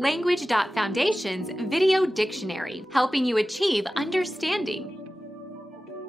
Language.Foundation's Video Dictionary, helping you achieve understanding.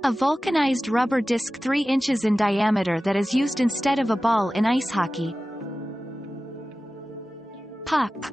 A vulcanized rubber disc 3 inches in diameter that is used instead of a ball in ice hockey. Puck.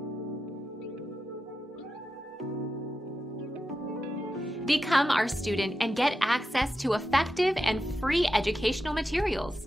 Become our student and get access to effective and free educational materials.